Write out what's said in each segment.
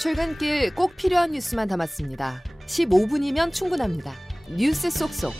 출근길 꼭 필요한 뉴스만 담았습니다. 15분이면 충분합니다. 뉴스 속속.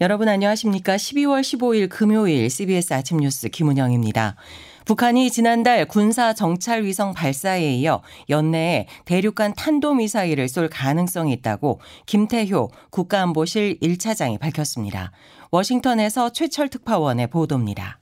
여러분 안녕하십니까? 12월 15일 금요일 CBS 아침 뉴스 김은영입니다. 북한이 지난달 군사 정찰 위성 발사에 이어 연내에 대륙간 탄도미사일을 쏠 가능성이 있다고 김태효 국가안보실 1차장이 밝혔습니다. 워싱턴에서 최철 특파원의 보도입니다.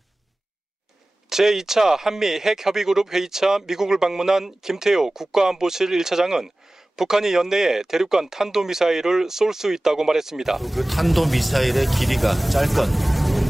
제2차 한미 핵협의그룹 회의차 미국을 방문한 김태효 국가안보실 1차장은 북한이 연내에 대륙간 탄도미사일을 쏠 수 있다고 말했습니다. 그 탄도미사일의 길이가 짧건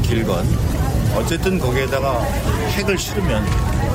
길건 어쨌든 거기에다가 핵을 실으면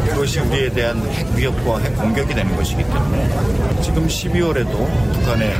그것이 우리에 대한 핵 위협과 핵 공격이 되는 것이기 때문에 지금 12월에도 북한의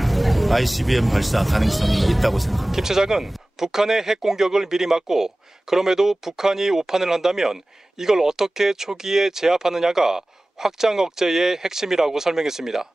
ICBM 발사 가능성이 있다고 생각합니다. 김 차장은 북한의 핵 공격을 미리 막고 그럼에도 북한이 오판을 한다면 이걸 어떻게 초기에 제압하느냐가 확장 억제의 핵심이라고 설명했습니다.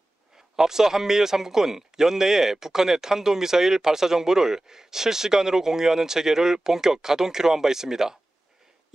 앞서 한미일 3국은 연내에 북한의 탄도미사일 발사 정보를 실시간으로 공유하는 체계를 본격 가동키로 한 바 있습니다.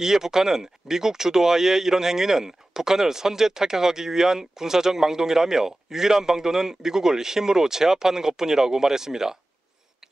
이에 북한은 미국 주도하에 이런 행위는 북한을 선제 타격하기 위한 군사적 망동이라며 유일한 방도는 미국을 힘으로 제압하는 것뿐이라고 말했습니다.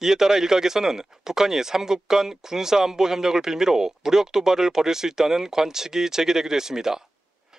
이에 따라 일각에서는 북한이 3국 간 군사안보 협력을 빌미로 무력 도발을 벌일 수 있다는 관측이 제기되기도 했습니다.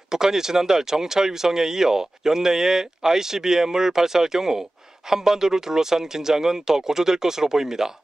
북한이 지난달 정찰 위성에 이어 연내에 ICBM을 발사할 경우 한반도를 둘러싼 긴장은 더 고조될 것으로 보입니다.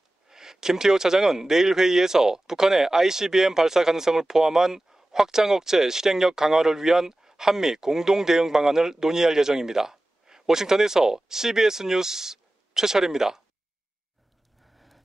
김태호 차장은 내일 회의에서 북한의 ICBM 발사 가능성을 포함한 확장 억제 실행력 강화를 위한 한미 공동 대응 방안을 논의할 예정입니다. 워싱턴에서 CBS 뉴스 최철입니다.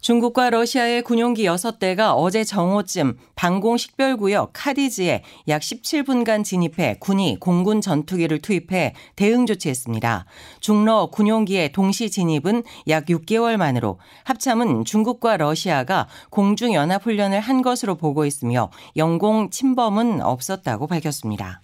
중국과 러시아의 군용기 6대가 어제 정오쯤 방공 식별구역 카디즈에 약 17분간 진입해 군이 공군 전투기를 투입해 대응 조치했습니다. 중러 군용기의 동시 진입은 약 6개월 만으로 합참은 중국과 러시아가 공중연합훈련을 한 것으로 보고 있으며 영공 침범은 없었다고 밝혔습니다.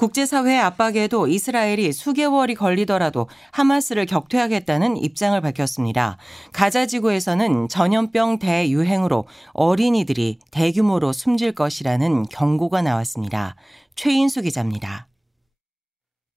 국제사회 압박에도 이스라엘이 수개월이 걸리더라도 하마스를 격퇴하겠다는 입장을 밝혔습니다. 가자 지구에서는 전염병 대유행으로 어린이들이 대규모로 숨질 것이라는 경고가 나왔습니다. 최인수 기자입니다.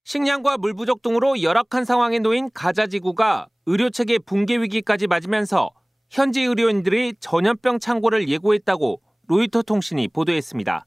식량과 물 부족 등으로 열악한 상황에 놓인 가자 지구가 의료 체계 붕괴 위기까지 맞으면서 현지 의료인들이 전염병 창고를 예고했다고 로이터 통신이 보도했습니다.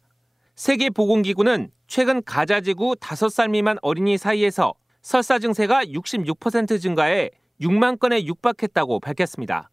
세계보건기구는 최근 가자 지구 5살 미만 어린이 사이에서 설사 증세가 66% 증가해 6만 건에 육박했다고 밝혔습니다.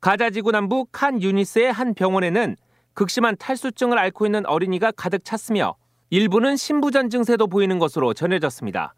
가자 지구 남부 칸 유니스의 한 병원에는 극심한 탈수증을 앓고 있는 어린이가 가득 찼으며 일부는 신부전 증세도 보이는 것으로 전해졌습니다.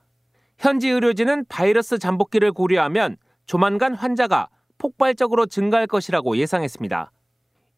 현지 의료진은 바이러스 잠복기를 고려하면 조만간 환자가 폭발적으로 증가할 것이라고 예상했습니다.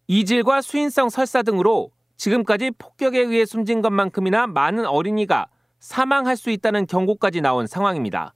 이질과 수인성 설사 등으로 지금까지 폭격에 의해 숨진 것만큼이나 많은 어린이가 사망할 수 있다는 경고까지 나온 상황입니다.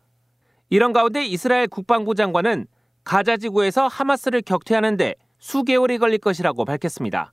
이런 가운데 이스라엘 국방부 장관은 가자 지구에서 하마스를 격퇴하는데 수개월이 걸릴 것이라고 밝혔습니다.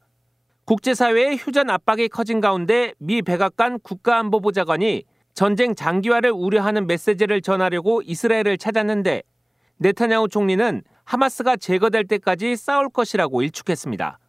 국제사회의 휴전 압박이 커진 가운데 미 백악관 국가안보보좌관이 전쟁 장기화를 우려하는 메시지를 전하려고 이스라엘을 찾았는데 네타냐후 총리는 하마스가 제거될 때까지 싸울 것이라고 일축했습니다.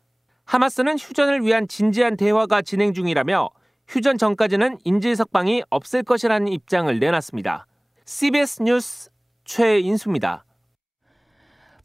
하마스는 휴전을 위한 진지한 대화가 진행 중이라며 휴전 전까지는 인질 석방이 없을 것이라는 입장을 내놨습니다. CBS 뉴스 최인수입니다.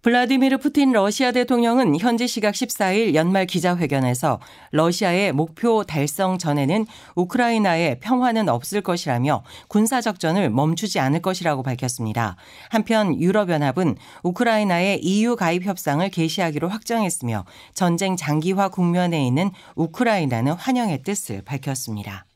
블라디미르 푸틴 러시아 대통령은 현지 시각 14일 연말 기자회견에서 러시아의 목표 달성 전에는 우크라이나의 평화는 없을 것이라며 군사적전을 멈추지 않을 것이라고 밝혔습니다. 한편 유럽연합은 우크라이나의 EU 가입 협상을 개시하기로 확정했으며 전쟁 장기화 국면에 있는 우크라이나는 환영의 뜻을 밝혔습니다.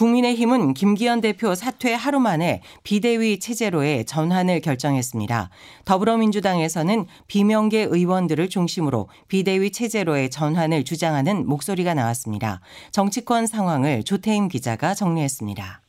국민의힘은 김기현 대표 사퇴 하루 만에 비대위 체제로의 전환을 결정했습니다. 더불어민주당에서는 비명계 의원들을 중심으로 비대위 체제로의 전환을 주장하는 목소리가 나왔습니다. 정치권 상황을 조태임 기자가 정리했습니다.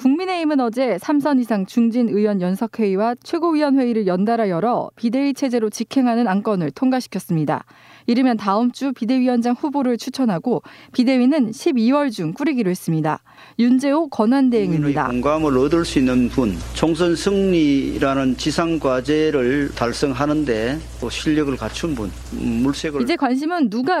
국민의힘은 어제 3선 이상 중진 의원 연석회의와 최고위원회의를 연달아 열어 비대위 체제로 직행하는 안건을 통과시켰습니다. 이르면 다음 주 비대위원장 후보를 추천하고 비대위는 12월 중 꾸리기로 했습니다. 윤재호 권한대행입니다. 공감을 얻을 수 있는 분, 총선 승리라는 지상 과제를 달성하는데 실력을 갖춘 분, 물색을 이제 관심은 누가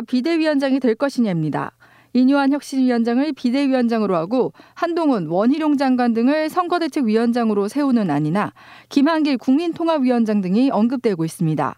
비대위원장이 될 것이냐입니다. 이뉴한 혁신위원장을 비대위원장으로 하고 한동훈, 원희룡 장관 등을 선거대책위원장으로 세우는 안이나 김한길 국민통합위원장 등이 언급되고 있습니다.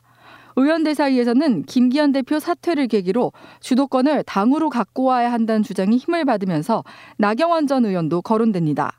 의원들 사이에서는 김기현 대표 사퇴를 계기로 주도권을 당으로 갖고 와야 한다는 주장이 힘을 받으면서 나경원 전 의원도 거론됩니다.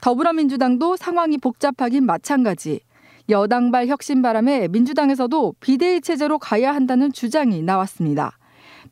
더불어민주당도 상황이 복잡하긴 마찬가지. 여당발 혁신 바람에 민주당에서도 비대위 체제로 가야 한다는 주장이 나왔습니다.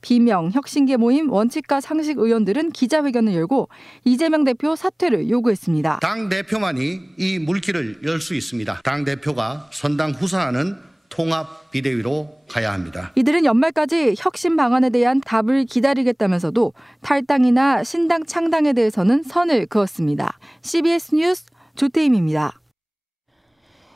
비명 혁신계 모임 원칙과 상식 의원들은 기자회견을 열고 이재명 대표 사퇴를 요구했습니다. 당 대표만이 이 물길을 열 수 있습니다. 당 대표가 선당 후사하는 통합 비대위로 가야 합니다. 이들은 연말까지 혁신 방안에 대한 답을 기다리겠다면서도 탈당이나 신당 창당에 대해서는 선을 그었습니다. CBS 뉴스 조태임입니다.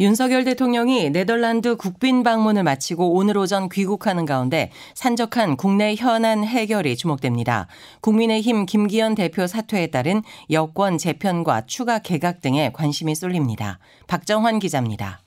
윤석열 대통령이 네덜란드 국빈 방문을 마치고 오늘 오전 귀국하는 가운데 산적한 국내 현안 해결이 주목됩니다. 국민의힘 김기현 대표 사퇴에 따른 여권 재편과 추가 개각 등에 관심이 쏠립니다. 박정환 기자입니다.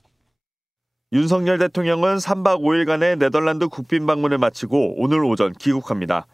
윤석열 대통령은 3박 5일간의 네덜란드 국빈 방문을 마치고 오늘 오전 귀국합니다.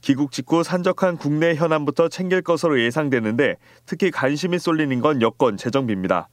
귀국 직후 산적한 국내 현안부터 챙길 것으로 예상되는데 특히 관심이 쏠리는 건 여권 재정비입니다.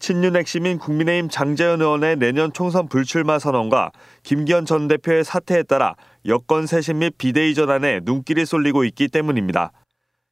친윤 핵심인 국민의힘 장재현 의원의 내년 총선 불출마 선언과 김기현 전 대표의 사퇴에 따라 여권 쇄신 및 비대위 전환에 눈길이 쏠리고 있기 때문입니다.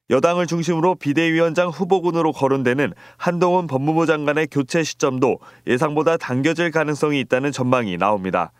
여당을 중심으로 비대위원장 후보군으로 거론되는 한동훈 법무부 장관의 교체 시점도 예상보다 당겨질 가능성이 있다는 전망이 나옵니다.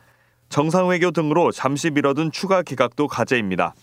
정상외교 등으로 잠시 미뤄둔 추가 기각도 과제입니다.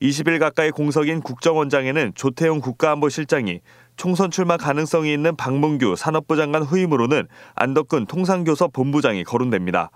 20일 가까이 공석인 국정원장에는 조태용 국가안보실장이 총선 출마 가능성이 있는 박문규 산업부 장관 후임으로는 안덕근 통상교섭 본부장이 거론됩니다.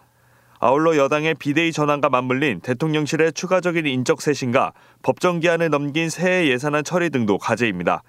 아울러 여당의 비대위 전환과 맞물린 대통령실의 추가적인 인적 쇄신과 법정 기한을 넘긴 새해 예산안 처리 등도 과제입니다.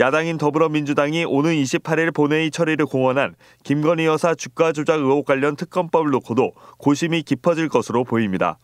야당인 더불어민주당이 오는 28일 본회의 처리를 공언한 김건희 여사 주가 조작 의혹 관련 특검법을 놓고도 고심이 깊어질 것으로 보입니다.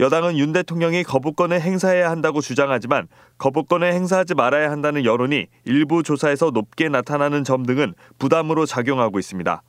여당은 윤 대통령이 거부권을 행사해야 한다고 주장하지만 거부권을 행사하지 말아야 한다는 여론이 일부 조사에서 높게 나타나는 점 등은 부담으로 작용하고 있습니다.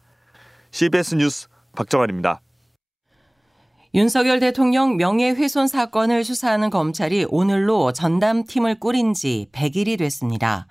CBS 뉴스 박정환입니다. 윤석열 대통령 명예훼손 사건을 수사하는 검찰이 오늘로 전담팀을 꾸린 지 100일이 됐습니다.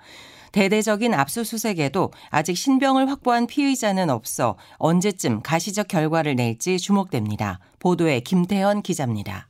대대적인 압수수색에도 아직 신병을 확보한 피의자는 없어 언제쯤 가시적 결과를 낼지 주목됩니다. 보도에 김태현 기자입니다.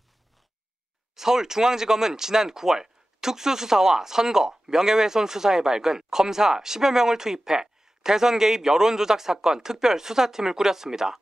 서울중앙지검은 지난 9월 특수수사와 선거, 명예훼손 수사에 밝은 검사 10여 명을 투입해 대선 개입 여론조작 사건 특별 수사팀을 꾸렸습니다.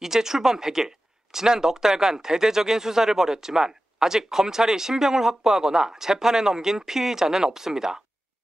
이제 출범 100일, 지난 넉 달간 대대적인 수사를 벌였지만 아직 검찰이 신병을 확보하거나 재판에 넘긴 피의자는 없습니다.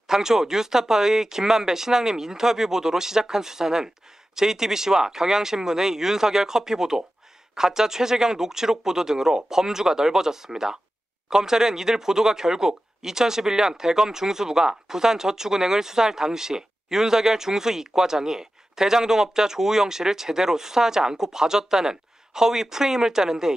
당초 뉴스타파의 김만배 신앙님 인터뷰 보도로 시작한 수사는 JTBC와 경향신문의 윤석열 커피 보도, 가짜 최재경 녹취록 보도 등으로 범주가 넓어졌습니다. 검찰은 이들 보도가 결국 2011년 대검 중수부가 부산저축은행을 수사할 당시 윤석열 중수 이과장이 대장동업자 조우영 씨를 제대로 수사하지 않고 봐줬다는 허위 프레임을 짜는데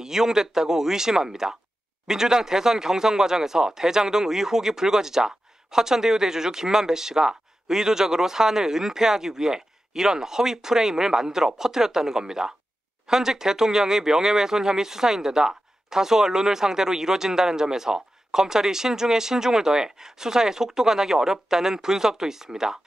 이용됐다고 의심합니다. 민주당 대선 경선 과정에서 대장동 의혹이 불거지자 화천대유 대주주 김만배 씨가 의도적으로 사안을 은폐하기 위해 이런 허위 프레임을 만들어 퍼뜨렸다는 겁니다. 현직 대통령의 명예훼손 혐의 수사인데다 다수 언론을 상대로 이뤄진다는 점에서 검찰이 신중에 신중을 더해 수사에 속도가 나기 어렵다는 분석도 있습니다.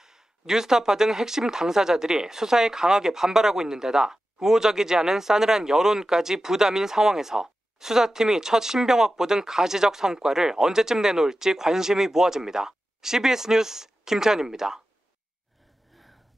뉴스타파 등 핵심 당사자들이 수사에 강하게 반발하고 있는 데다 우호적이지 않은 싸늘한 여론까지 부담인 상황에서 수사팀이 첫 신병 확보 등 가시적 성과를 언제쯤 내놓을지 관심이 모아집니다. CBS 뉴스 김태현입니다.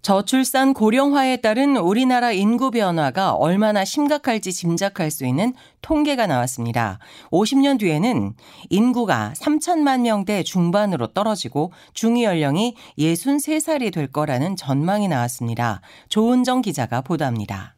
저출산 고령화에 따른 우리나라 인구 변화가 얼마나 심각할지 짐작할 수 있는 통계가 나왔습니다. 50년 뒤에는 인구가 3천만 명대 중반으로 떨어지고 중위 연령이 63살이 될 거라는 전망이 나왔습니다. 조은정 기자가 보도합니다.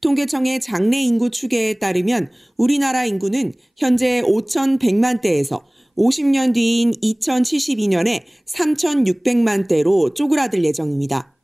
통계청의 장래 인구 추계에 따르면 우리나라 인구는 현재 5,100만 대에서 50년 뒤인 2072년에 3,600만 대로 쪼그라들 예정입니다.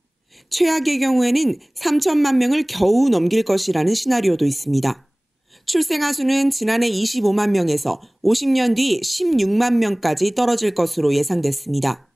최악의 경우에는 3천만 명을 겨우 넘길 것이라는 시나리오도 있습니다. 출생아 수는 지난해 25만 명에서 50년 뒤 16만 명까지 떨어질 것으로 예상됐습니다.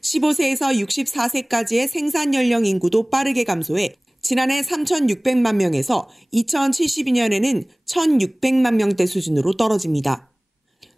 15세에서 64세까지의 생산 연령 인구도 빠르게 감소해 지난해 3,600만 명에서 2072년에는 1,600만 명대 수준으로 떨어집니다.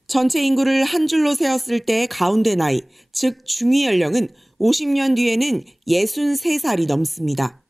전체 인구를 한 줄로 세웠을 때 가운데 나이, 즉 중위 연령은 50년 뒤에는 63살이 넘습니다.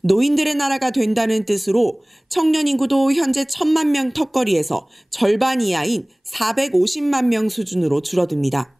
노인들의 나라가 된다는 뜻으로 청년 인구도 현재 1000만 명 턱걸이에서 절반 이하인 450만 명 수준으로 줄어듭니다.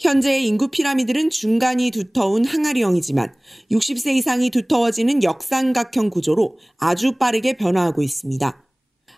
현재의 인구 피라미드는 중간이 두터운 항아리형이지만 60세 이상이 두터워지는 역삼각형 구조로 아주 빠르게 변화하고 있습니다.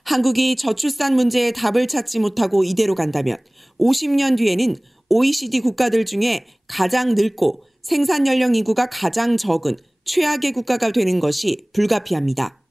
한국이 저출산 문제에 답을 찾지 못하고 이대로 간다면 50년 뒤에는 OECD 국가들 중에 가장 늙고 생산 연령 인구가 가장 적은 최악의 국가가 되는 것이 불가피합니다.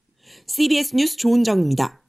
CBS 뉴스 조은정입니다.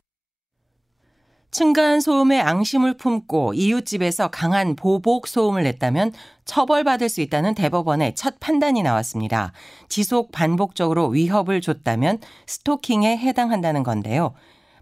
층간 소음에 앙심을 품고 이웃집에서 강한 보복 소음을 냈다면 처벌받을 수 있다는 대법원의 첫 판단이 나왔습니다. 지속 반복적으로 위협을 줬다면 스토킹에 해당한다는 건데요.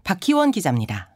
박희원 기자입니다.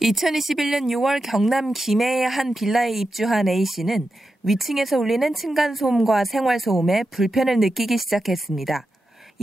2021년 6월 경남 김해의 한 빌라에 입주한 A씨는 위층에서 울리는 층간소음과 생활소음에 불편을 느끼기 시작했습니다.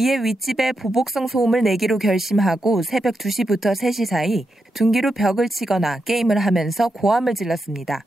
이에 윗집에 보복성 소음을 내기로 결심하고 새벽 2시부터 3시 사이 둔기로 벽을 치거나 게임을 하면서 고함을 질렀습니다.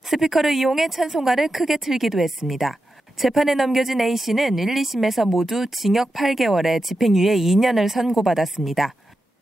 스피커를 이용해 찬송가를 크게 틀기도 했습니다. 재판에 넘겨진 A씨는 1, 2심에서 모두 징역 8개월에 집행유예 2년을 선고받았습니다.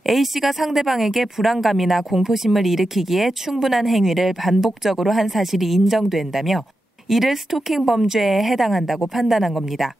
A씨가 상대방에게 불안감이나 공포심을 일으키기에 충분한 행위를 반복적으로 한 사실이 인정된다며 이를 스토킹 범죄에 해당한다고 판단한 겁니다.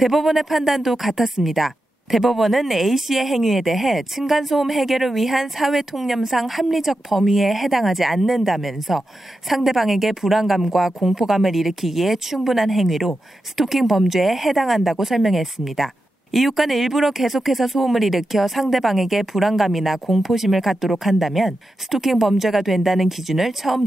대법원의 판단도 같았습니다. 대법원은 A씨의 행위에 대해 층간소음 해결을 위한 사회통념상 합리적 범위에 해당하지 않는다면서 상대방에게 불안감과 공포감을 일으키기에 충분한 행위로 스토킹 범죄에 해당한다고 설명했습니다. 이웃 간에 일부러 계속해서 소음을 일으켜 상대방에게 불안감이나 공포심을 갖도록 한다면 스토킹 범죄가 된다는 기준을 처음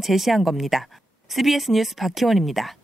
제시한 겁니다. CBS 뉴스 박희원입니다.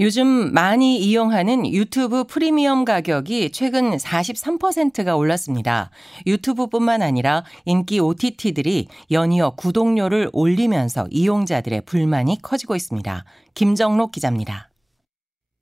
요즘 많이 이용하는 유튜브 프리미엄 가격이 최근 43%가 올랐습니다. 유튜브뿐만 아니라 인기 OTT들이 연이어 구독료를 올리면서 이용자들의 불만이 커지고 있습니다. 김정록 기자입니다.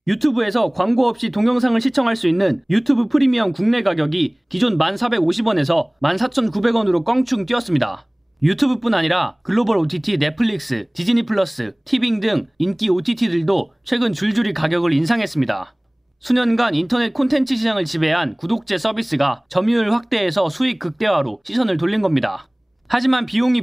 유튜브에서 광고 없이 동영상을 시청할 수 있는 유튜브 프리미엄 국내 가격이 기존 1,450원에서 14,900원으로 껑충 뛰었습니다. 유튜브뿐 아니라 글로벌 OTT 넷플릭스, 디즈니 플러스, 티빙 등 인기 OTT들도 최근 줄줄이 가격을 인상했습니다. 수년간 인터넷 콘텐츠 시장을 지배한 구독제 서비스가 점유율 확대에서 수익 극대화로 시선을 돌린 겁니다. 하지만 비용이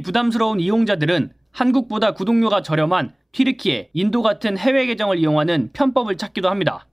부담스러운 이용자들은 한국보다 구독료가 저렴한 튀르키예, 인도 같은 해외 계정을 이용하는 편법을 찾기도 합니다.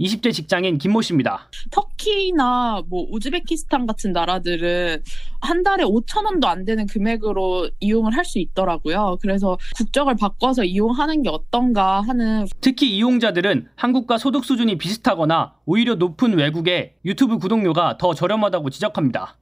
20대 직장인 김모 씨입니다. 터키나 뭐 우즈베키스탄 같은 나라들은 한 달에 5천 원도 안 되는 금액으로 이용을 할 수 있더라고요. 그래서 국적을 바꿔서 이용하는 게 어떤가 하는 특히 이용자들은 한국과 소득 수준이 비슷하거나 오히려 높은 외국에 유튜브 구독료가 더 저렴하다고 지적합니다.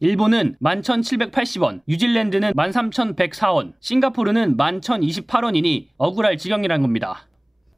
일본은 11,780원, 뉴질랜드는 13,104원, 싱가포르는 11,028원이니 억울할 지경이란 겁니다.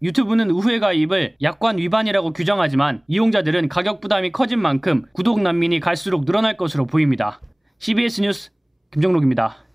유튜브는 우회 가입을 약관 위반이라고 규정하지만 이용자들은 가격 부담이 커진 만큼 구독 난민이 갈수록 늘어날 것으로 보입니다. CBS 뉴스 김정록입니다.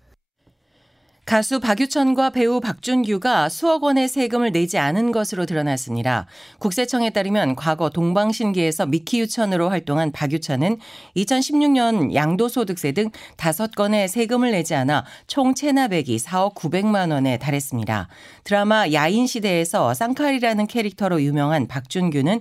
가수 박유천과 배우 박준규가 수억 원의 세금을 내지 않은 것으로 드러났습니다. 국세청에 따르면 과거 동방신기에서 미키유천으로 활동한 박유천은 2016년 양도소득세 등 5건의 세금을 내지 않아 총 체납액이 4억 900만 원에 달했습니다. 드라마 야인시대에서 쌍칼이라는 캐릭터로 유명한 박준규는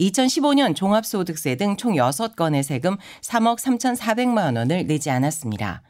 2015년 종합소득세 등 총 6건의 세금 3억 3,400만 원을 내지 않았습니다.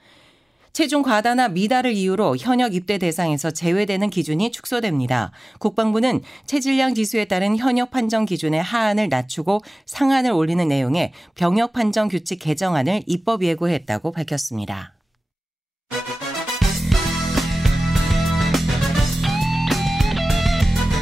체중 과다나 미달을 이유로 현역 입대 대상에서 제외되는 기준이 축소됩니다. 국방부는 체질량 지수에 따른 현역 판정 기준의 하한을 낮추고 상한을 올리는 내용의 병역 판정 규칙 개정안을 입법 예고했다고 밝혔습니다.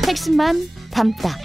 핵심만 담다.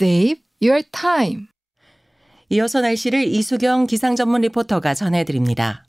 Save your time. 이어서 날씨를 이수경 기상전문 리포터가 전해드립니다.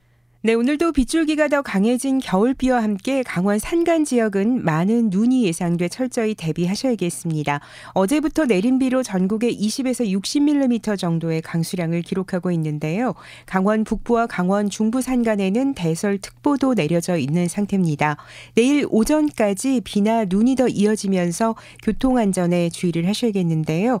네, 오늘도 빗줄기가 더 강해진 겨울비와 함께 강원 산간 지역은 많은 눈이 예상돼 철저히 대비하셔야겠습니다. 어제부터 내린 비로 전국에 20에서 60mm 정도의 강수량을 기록하고 있는데요. 강원 북부와 강원 중부 산간에는 대설특보도 내려져 있는 상태입니다. 내일 오전까지 비나 눈이 더 이어지면서 교통안전에 주의를 하셔야겠는데요.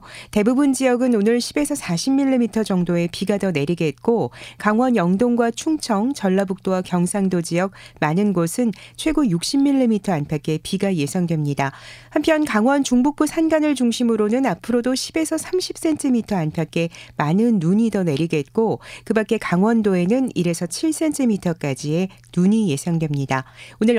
대부분 지역은 오늘 10에서 40mm 정도의 비가 더 내리겠고 강원 영동과 충청, 전 전라북도와 경상도 지역 많은 곳은 최고 60mm 안팎의 비가 예상됩니다. 한편 강원 중북부 산간을 중심으로는 앞으로도 10에서 30cm 안팎의 많은 눈이 더 내리겠고 그 밖에 강원도에는 1에서 7cm까지의 눈이 예상됩니다. 오늘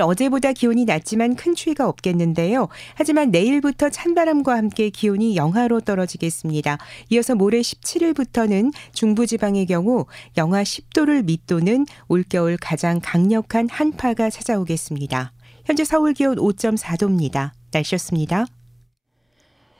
어제보다 기온이 낮지만 큰 추위가 없겠는데요. 하지만 내일부터 찬바람과 함께 기온이 영하로 떨어지겠습니다. 이어서 모레 17일부터는 중부지방의 경우 영하 10도를 밑도는 올겨울 가장 강력한 한파가 찾아오겠습니다. 현재 서울 기온 5.4도입니다. 날씨였습니다.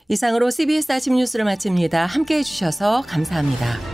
이상으로 CBS 아침 뉴스를 마칩니다. 함께 해 주셔서 감사합니다.